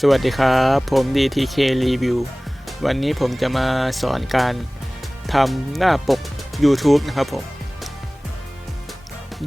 สวัสดีครับ ผม DTK Review วันนี้ผมจะมาสอนการทำหน้าปก YouTube นะครับผม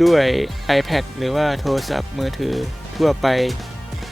ด้วย iPad หรือว่าโทรศัพท์มือถือทั่วไป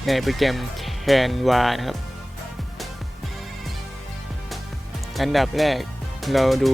ในโปรแกรม Canva นะครับ อันดับแรกเราดู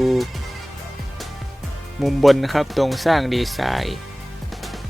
มุมบนนะครับตรงสร้างดีไซน์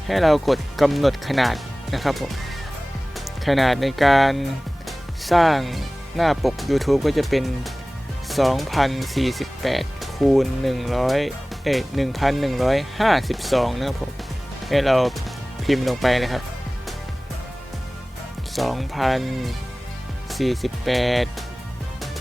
ให้เรากดกำหนดขนาดนะครับผม ขนาดในการสร้างหน้าปก YouTube ก็จะเป็น 2048 คูณ 100 เอ้ย1152 นะครับผมให้เราพิมพ์ลงไปเลยครับ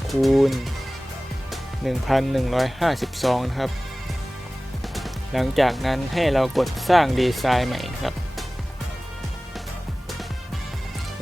2048 คูณ 1152 นะครับ หลังจากนั้นให้เรากดสร้างดีไซน์ใหม่นะครับ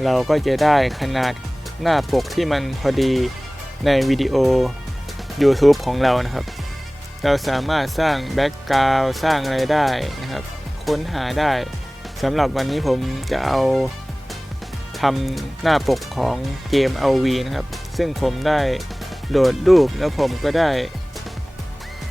เราก็จะได้ขนาดหน้าปกที่มันพอดีในวิดีโอ YouTube ของเรานะครับ เราสามารถสร้างแบ็กกราวสร้างอะไรได้นะครับ ค้นหาได้สำหรับวันนี้ผมจะเอาทำหน้าปกของเกม LV นะครับ ซึ่งผมได้โหลดรูปแล้วผมก็ได้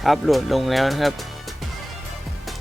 อัปโหลดลงแล้วนะครับ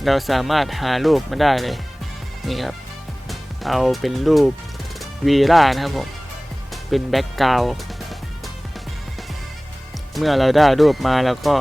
เราสามารถหารูปมาได้เลยนี่ครับ เอาเป็นรูป วีล่านะครับผม เป็นแบ็กกราวเมื่อเราได้รูปมาแล้วก็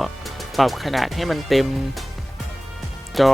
ปรับขนาดให้มันเต็มจอ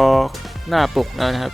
หน้าปกแล้วนะครับ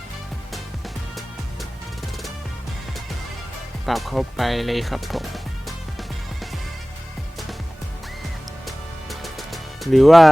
ปรับเข้าไปเลยครับผม หรือว่า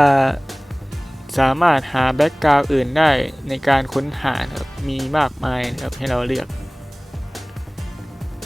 สามารถหาแบ็กกราวอื่นได้ในการค้นหานครับ มีมากมายนะครับให้เราเลือก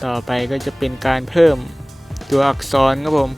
ต่อไปก็จะเป็นการเพิ่มตัวอักษรครับผม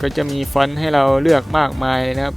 ก็จะมีฟอนต์ให้เราเลือกมากมายเลยนะครับ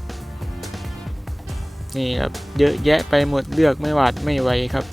นี่ครับเยอะแยะไปหมดเลือกไม่หวาดไม่ไหวครับ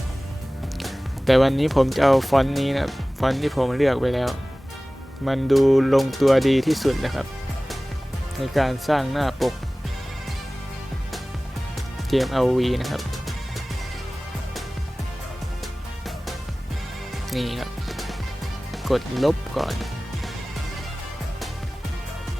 แต่วันนี้ผมจะเอาฟอนต์นี้นะฟอนต์ที่ผมเลือกไปแล้ว มันดูลงตัวดีที่สุดนะครับ ในการสร้างหน้าปกเกม LV นะครับ นี่ครับ กดลบก่อน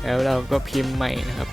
แล้วเราก็พิมพ์ใหม่นะครับ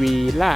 วีล่า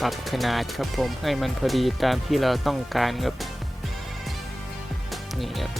ปรับขนาดครับผมให้มันพอดีตามที่เราต้องการครับ นี่ครับ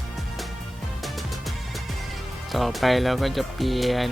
ต่อไปเราก็จะเปลี่ยน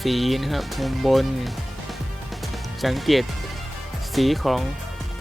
สีนะครับ มุมบน สังเกต สีของ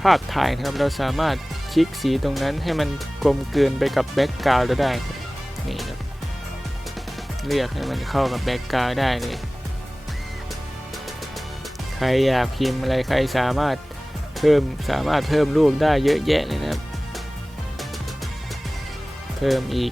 ภาพถ่ายนะครับ เราสามารถคลิกสีตรงนั้นให้มันกลมกลืนไปกับแบ็กกราวด์เราได้นี่ครับเลือกให้มันเข้ากับแบ็กกราวด์ได้เลยใครอยากพิมพ์อะไรใครสามารถเพิ่มสามารถเพิ่มรูปได้เยอะแยะเลยนะครับ เพิ่มอีก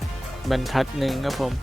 บรรทัดหนึ่งครับผม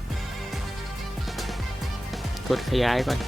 กดขยายก่อน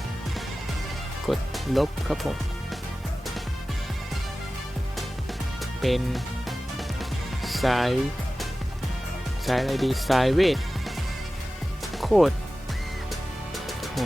กดลบครับผม เป็นสายสายอะไรดีสายเวท โคตรโห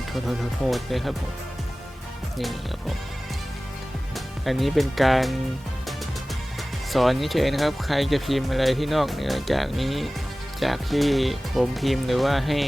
ดโหดโหดโหดโหดเลยครับผมนี่ครับผมอันนี้เป็นการสอนเฉยๆนะครับ ใครจะพิมพ์อะไรที่นอกเหนือจากนี้จากที่ผมพิมพ์หรือว่าให้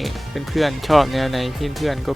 เพื่อนๆชอบแนวไหนเพื่อนๆก็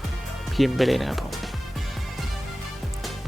พิมพ์ไปเลยนะครับผม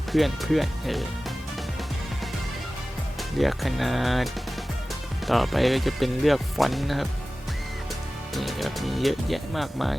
เพื่อนเพื่อนเออ เลือกขนาด ต่อไปก็จะเป็นเลือกฟอนต์นะครับนี่ครับมีเยอะแยะมากมาย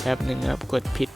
แป๊บหนึ่งครับกดผิด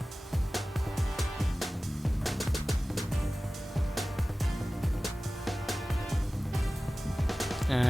อ่า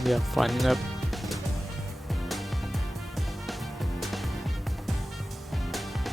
เลือกฟอนต์ครับ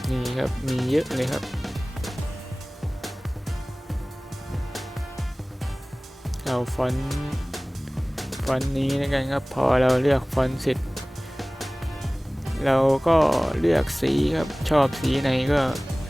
นี่ครับมีเยอะเลยครับ เอาฟอนต์ฟอนต์นี้แล้วกันครับ พอเราเลือกฟอนต์เสร็จ เราก็เลือกสีครับ ชอบสีไหนก็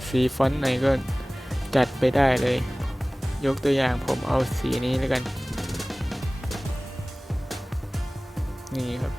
สีฟอนต์ไหนก็จัดไปได้เลย ยกตัวอย่างผมเอาสีนี้แล้วกัน นี่ครับ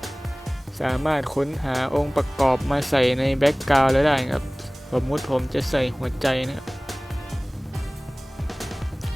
สามารถค้นหาองค์ประกอบมาใส่ในแบ็กกราวด์แล้วได้ครับ สมมุติผมจะใส่หัวใจนะครับ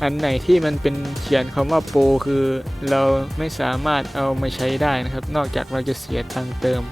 อันไหนที่มันเป็นเขียนคำว่าโปรคือเราไม่สามารถเอามาใช้ได้นะครับ นอกจากเราจะเสียตังเติม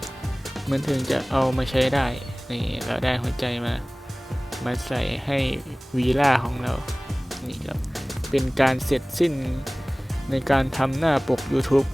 มันถึงจะเอามาใช้ได้ นี่เราได้หัวใจมา มาใส่ให้วีล่าของเรา นี่ครับ เป็นการเสร็จสิ้นในการทำหน้าปก YouTube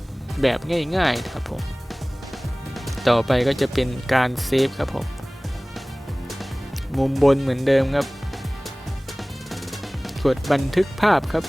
แบบง่ายๆครับผม ต่อไปก็จะเป็นการเซฟครับผม มุมบนเหมือนเดิมครับ กดบันทึกภาพครับ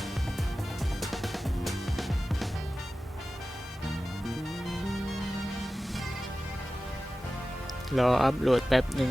รออัปโหลดแป๊บหนึ่ง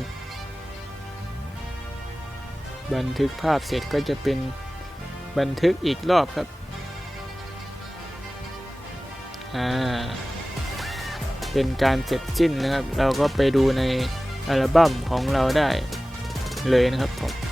บันทึกภาพเสร็จก็จะเป็นบันทึกอีกรอบครับ อ่า เป็นการเสร็จสิ้นนะครับ เราก็ไปดูในอัลบั้มของเราได้เลยนะครับผม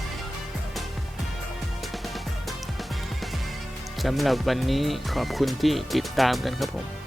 สำหรับวันนี้ขอบคุณที่ติดตามกันครับผม